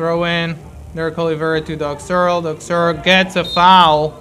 throw in. Derek Oliveira to Doug Searle. Doug Searle gets a foul.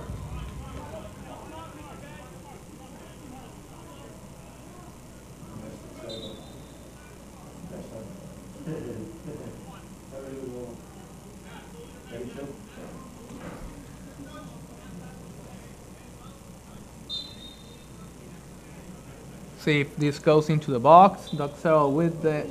See if this goes into the box. Doug Searle with the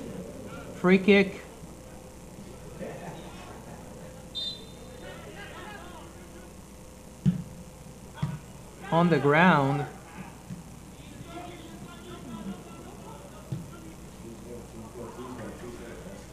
free kick. On the ground.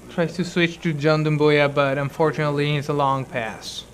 Tries to switch to John Dumbuya, but unfortunately it's a long pass.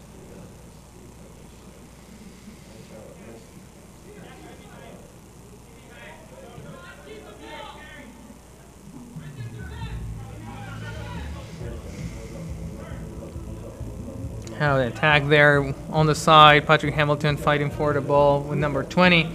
How the attack there on the side. Patrick Hamilton fighting for the ball with number 20.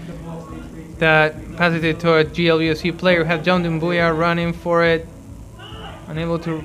That passes it to a GLUFC player. We have John Dumbuya running for it. Unable to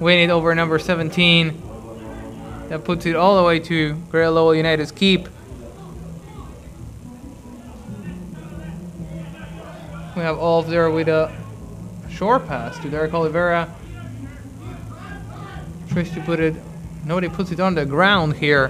win it over number 17. That puts it all the way to Great Lowell United's keep. We have Olf there with a short pass to Derek Oliveira. Tries to put it Nobody puts it on the ground here.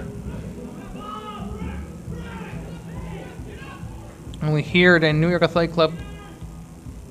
And we hear the New York Athletic Club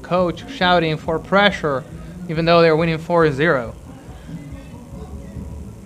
coach shouting for pressure, even though they're winning 4-0.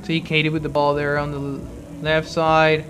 See Katie with the ball there on the left side.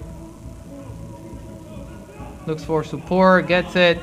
Looks for support, gets it.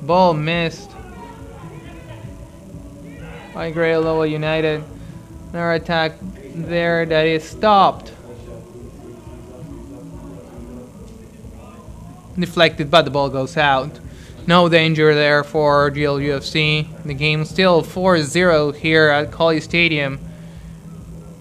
Ball missed by Great Lowell United. Another attack there that is stopped. Deflected, but the ball goes out. No danger there for GLUFC. The game still 4-0 here at Cawley Stadium.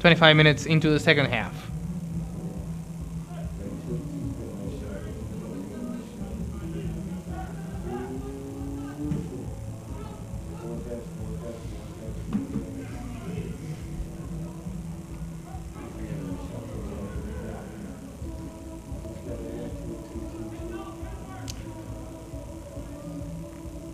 25 minutes into the second half.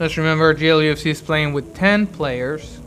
Let's remember GLUFC is playing with 10 players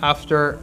after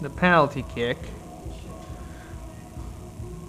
the penalty kick.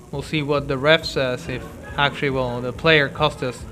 We'll see what the ref says if actually well the player Costas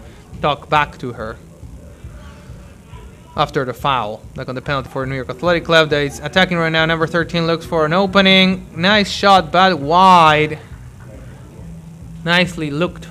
talk back to her after the foul. Like on the penalty for New York Athletic Club that is attacking right now. Number 13 looks for an opening. Nice shot, but wide. Nicely looked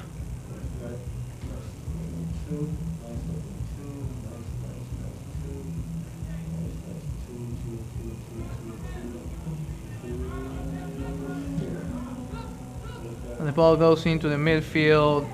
ball goes into the midfield.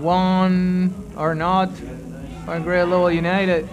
One or not by Lowell United.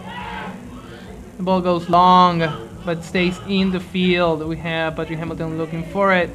The ball goes long but stays in the field. We have Patrick Hamilton looking for it.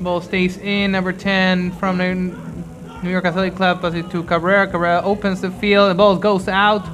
Ball stays in, number 10 from the New York Athletic Club passes it to Cabrera. Cabrera opens the field, the ball goes out,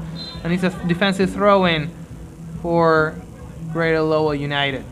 and it's a defensive throw in for Greater Lowell United.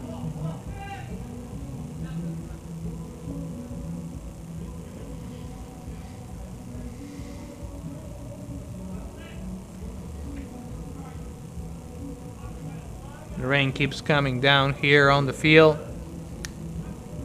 Keeps coming down here on the field.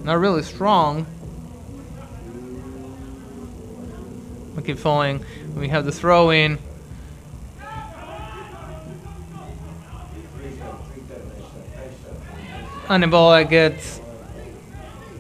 Not really strong. We keep falling. We have the throw in. Ball gets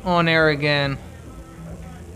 on air again.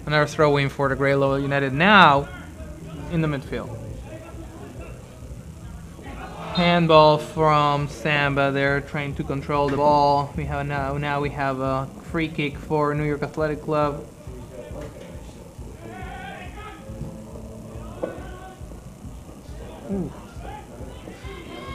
Another throw in for the Great Lowell United now in the midfield handball from Samba. They're trying to control the ball. We have now now we have a free kick for New York Athletic Club. Ooh.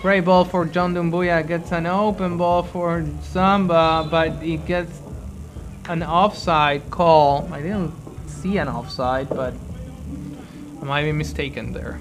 Great ball for John Dumbuya. Gets an open ball for Samba, but he gets an offside call. I didn't see an offside, but I might be mistaken there.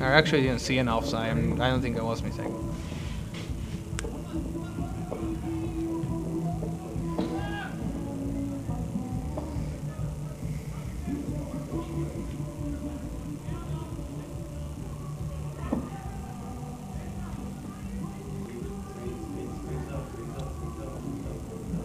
I actually didn't see an offside. I don't think I was mistaken.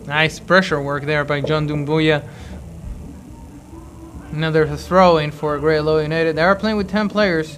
Nice pressure work there by John Dumbuya. Another throw in for Greater Lowell United. They are playing with 10 players.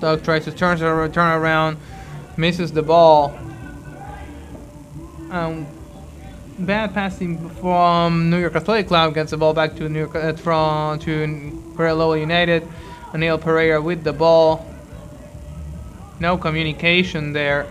Doug tries to turn, turn around, misses the ball. Um, bad passing from New York Athletic Club gets the ball back to New York uh, from to Grey United. Anil Pereira with the ball. No communication there.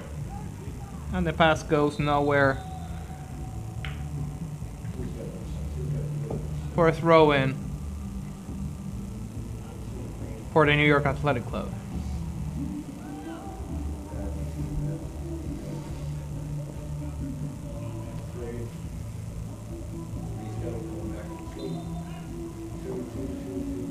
And the pass goes nowhere. For a throw in for the New York Athletic Club.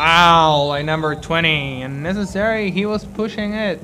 Foul by number 20. Unnecessary, he was pushing it.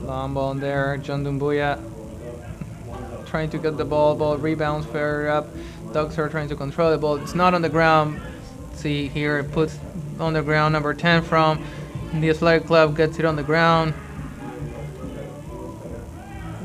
Long ball in there, John Dumbuya trying to get the ball, ball rebounds fair up. Ducks are trying to control the ball. It's not on the ground. See here, it puts on the ground number 10 from the athletic club gets it on the ground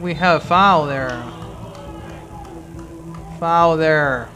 we have foul there. Foul there.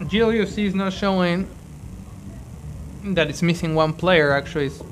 GLUFC is not showing that it's missing one player actually it's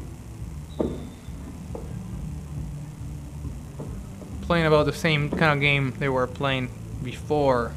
playing about the same kind of game they were playing before.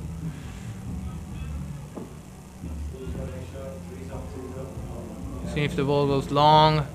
See if the ball goes long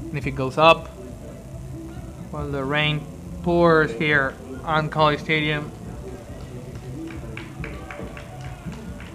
and if it goes up while the rain pours here on Cawley Stadium.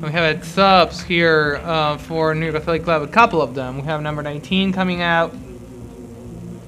We have subs here uh, for New York Athletic Club, a couple of them. We have number 19 coming out,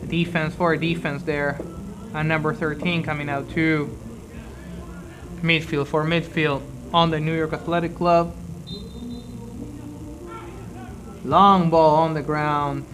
defense for defense there, and number 13 coming out too. Midfield for midfield on the New York Athletic Club. Long ball on the ground.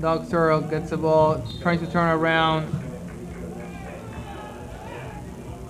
Doug Searle gets the ball, trying to turn around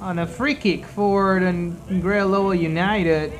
on a free kick for the Greater Lowell United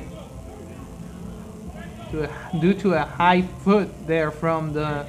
to due to a high foot there from the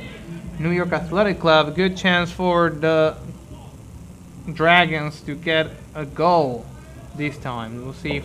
New York Athletic Club. A good chance for the Dragons to get a goal this time. We'll see if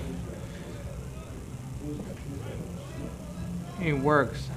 it works.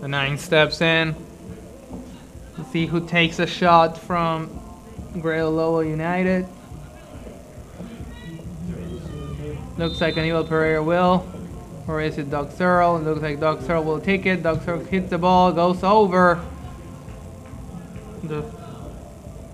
The nine steps in. See who takes a shot from Greater Lowell United. Looks like Aníbal Pereira will. Or is it Doug Searle? Looks like Doug Searle will take it. Doug Searle hits the ball, goes over the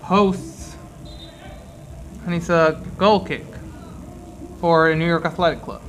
posts. And it's a goal kick for New York Athletic Club.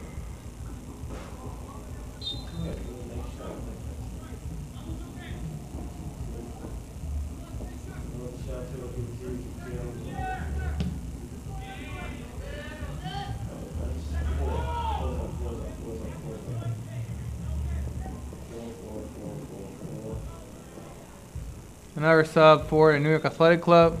Sub for the New York Athletic Club.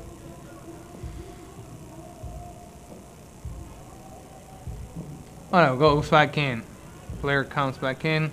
Oh no, goes back in. Player comes back in.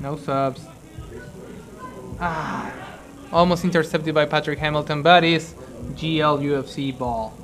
No subs. Ah, almost intercepted by Patrick Hamilton, but it's GL UFC ball.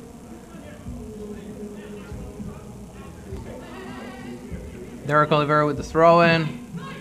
Derek Oliveira with the throw in.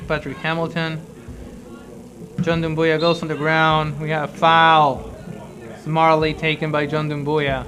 Patrick Hamilton. John Dumbuya goes on the ground. We have a foul. Smartly taken by John Dumbuya.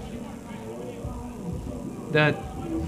That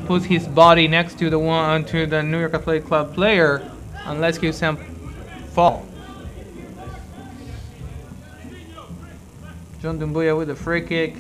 puts his body next to the one uh, to the New York Athletic Club player and lets him fall. John Doumbouya with a free kick.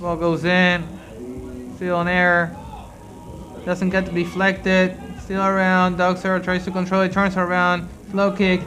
Ball goes in. Still on air. Doesn't get to be deflected. Still around. Dogstar tries to control it. Turns around. Slow kick.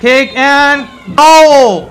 Kick and goal!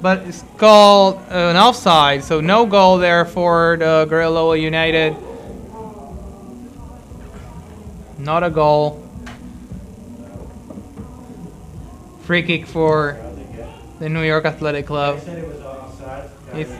But it's called an offside, so no goal there for the Guerrilla United. Not a goal. Free kick for the New York Athletic Club. It's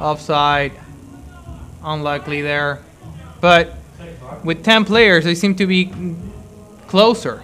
offside. Unlikely there. But with 10 players, they seem to be closer.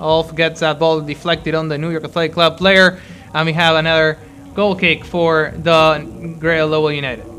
Olf gets that ball deflected on the New York Athletic Club player. And we have another goal kick for the Greater Lowell United.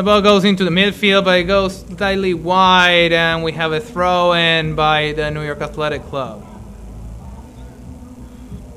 The ball goes into the midfield, but it goes slightly wide, and we have a throw in by the New York Athletic Club.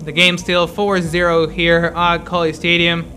The game still 4 0 here at Cawley Stadium.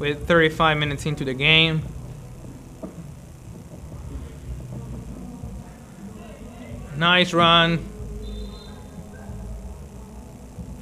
With 35 minutes into the game. Nice run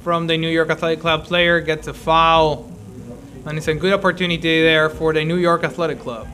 from the New York Athletic Club player, gets a foul, and it's a good opportunity there for the New York Athletic Club.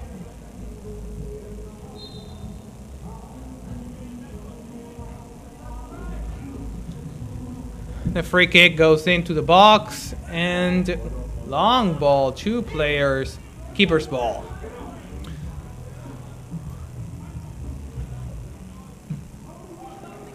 The free kick goes into the box, and long ball, two players, keeper's ball.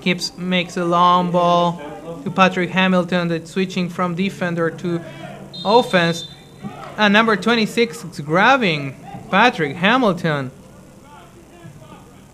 Keeps makes a long ball to Patrick Hamilton that's switching from defender to offense. And number 26 is grabbing Patrick Hamilton.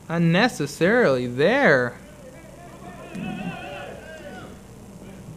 Unnecessarily there.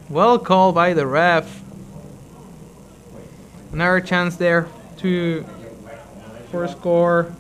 Well called by the ref. Another chance there to for score.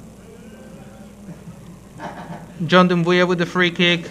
John Doumbouya with the free kick.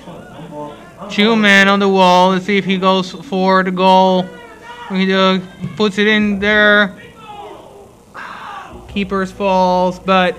Two men on the wall. Let's see if he goes for the goal. He uh, puts it in there. Keepers falls, but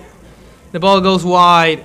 the ball goes wide.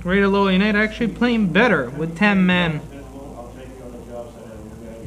Greater Lowell United actually playing better with 10 men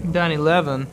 than 11.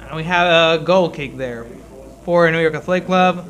And we have a goal kick there for New York Athletic Club.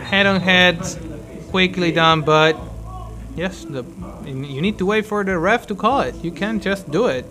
Head on head, quickly done, but yes, the, you need to wait for the ref to call it. You can't just do it.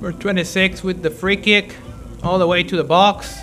We're 26 with the free kick all the way to the box.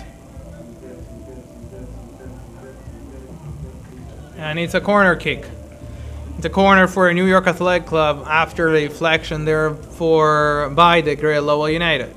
And it's a corner kick. It's a corner for a New York Athletic Club after the deflection there for by the Great Lowell United.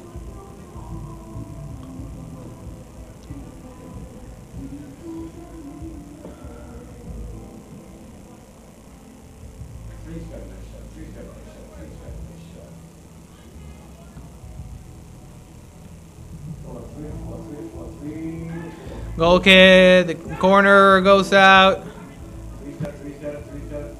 Goal the corner goes out.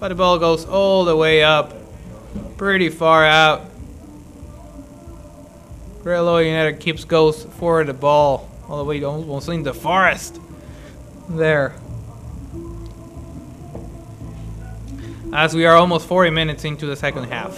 But the ball goes all the way up. Pretty far out. Great United keeps goes for the ball. All the way almost in the forest. There. As we are almost 40 minutes into the second half.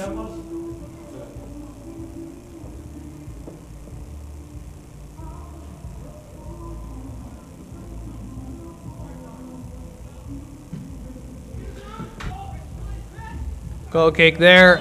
Goal kick there.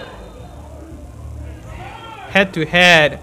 Head to head.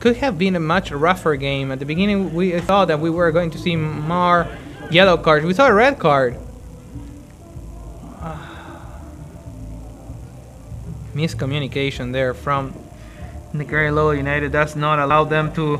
Could have been a much rougher game. At the beginning, we thought that we were going to see more yellow cards. We saw a red card. miscommunication there from Lowell United. Does not allow them to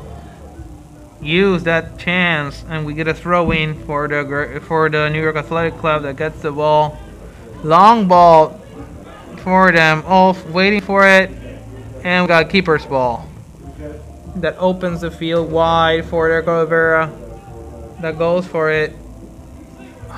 use that chance, and we get a throw in for the for the New York Athletic Club that gets the ball. Long ball for them, all waiting for it, and we got keeper's ball that opens the field wide for Derek Oliveira that goes for it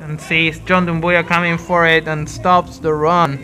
and sees John Dumbuya coming for it and stops the run.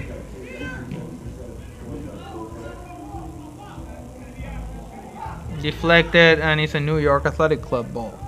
Deflected and it's a New York Athletic Club ball.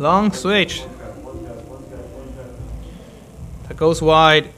Long switch. That goes wide.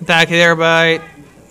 Attack there by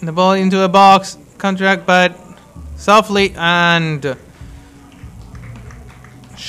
the ball into the box. Contract, but softly and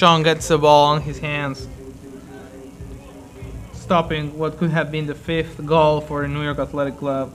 Sean gets the ball on his hands, stopping what could have been the fifth goal for the New York Athletic Club.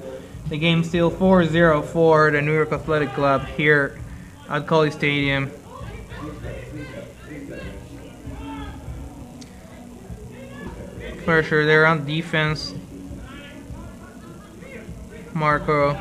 The game still 4-0 for the New York Athletic Club here at Cawley Stadium. Pressure there on defense. Marco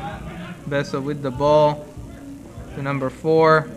Bessa with the ball to number four.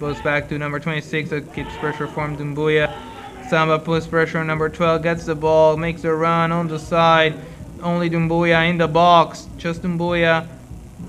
Goes back to number 26 that keeps pressure from Dumbuya. Samba puts pressure on number 12, gets the ball, makes a run on the side. Only Dumbuya in the box. Just Dumbuya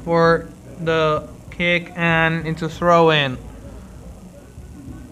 for the kick and into throw in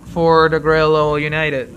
for the GRAIL United.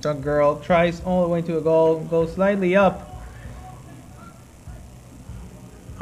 The girl tries all the way to a goal, goes slightly up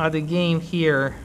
of the game here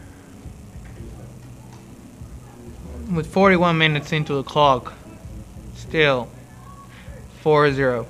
with 41 minutes into the clock. Still 4 0.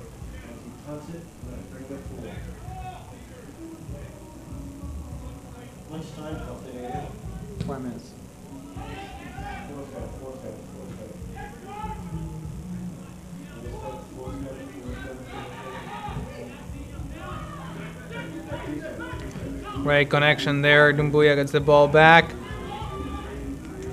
Great connection there. Dumbuya gets the ball back.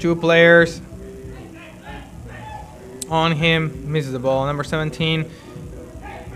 Two players on him. Misses the ball. Number 17.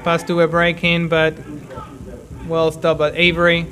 Pass to a break in, but well stopped by Avery.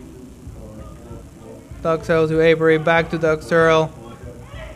Searle to Avery. Back to Searle.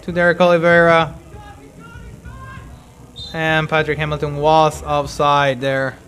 To Derek Oliveira. And Patrick Hamilton was offside there.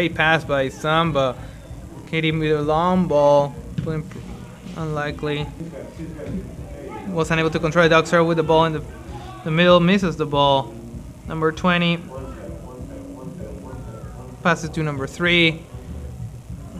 Great pass by Samba. Katie with a long ball. Unlikely. Was unable to control Doxer with the ball in the, the middle. Misses the ball. Number 20. Passes to number 3.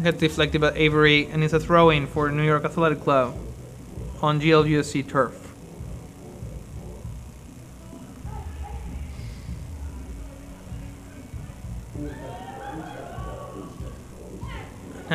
Gets deflected by Avery. And it's a throw in for New York Athletic Club on GLUFC turf.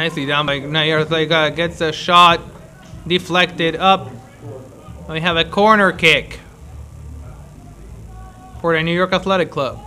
Nicely down by Nayar gets a shot deflected up. We have a corner kick for the New York Athletic Club.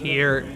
Hear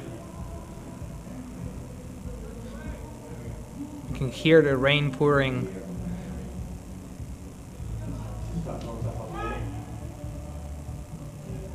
you can hear the rain pouring.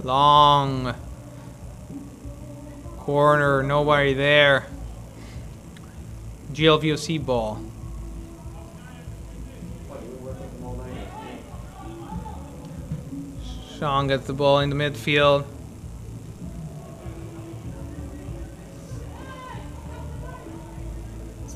Long corner, nobody there. GLUFC ball. Sean gets the ball in the midfield.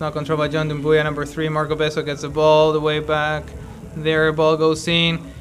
Not controlled by John Dumbuya. Number three, Marco Besso gets the ball the way back. There, ball goes in.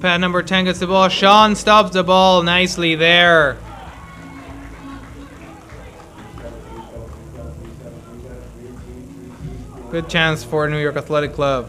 Pad number 10 gets the ball. Sean stops the ball nicely there. Good chance for New York Athletic Club.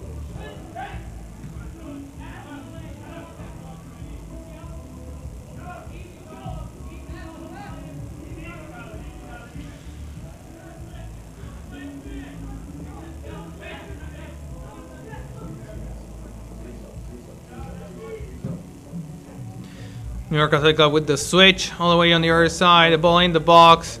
New York Athletic with the switch all the way on the other side. The ball in the box.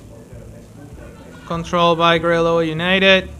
Controlled by Greater Lowell United.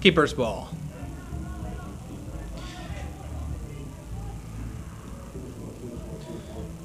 Keeper's ball.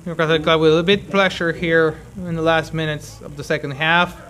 New York Athletic with a little bit pressure here in the last minutes of the second half.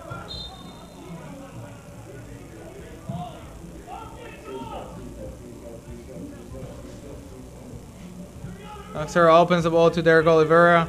Doug Searle opens the ball to Derek Oliveira.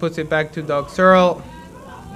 Puts it back to Doug Searle.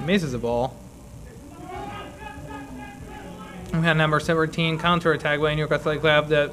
Misses the ball. We had number 17 counter attack by New York Athletic Club that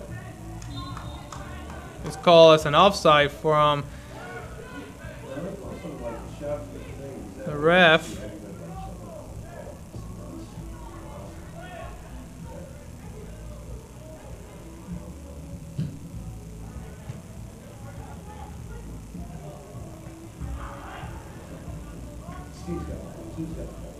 was called as an offside from the ref.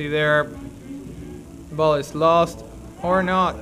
See there, the ball is lost or not.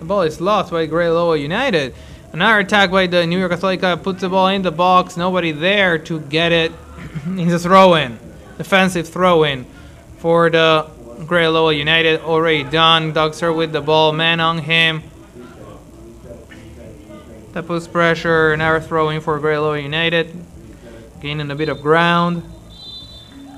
The ball is lost by Greater Lowell United. Another attack by the New York Athletic puts the ball in the box. Nobody there to get it. it's a throw-in, defensive throw-in for the Greater Lowell United. Already done. Doxer with the ball, man on him. That puts pressure. Another throw-in for Greater Lowell United, gaining a bit of ground.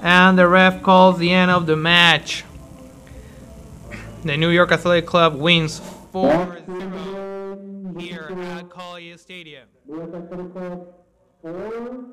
And the ref calls the end of the match. The New York Athletic Club wins 4-0 here at Cawley Stadium. New York Athletic Club 4,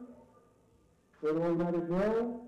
Federal United 0.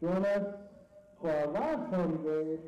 Join us for our last home game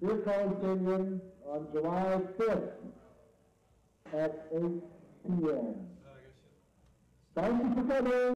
here at Cawley Stadium on July 5th at 8 p.m. Thank you for coming.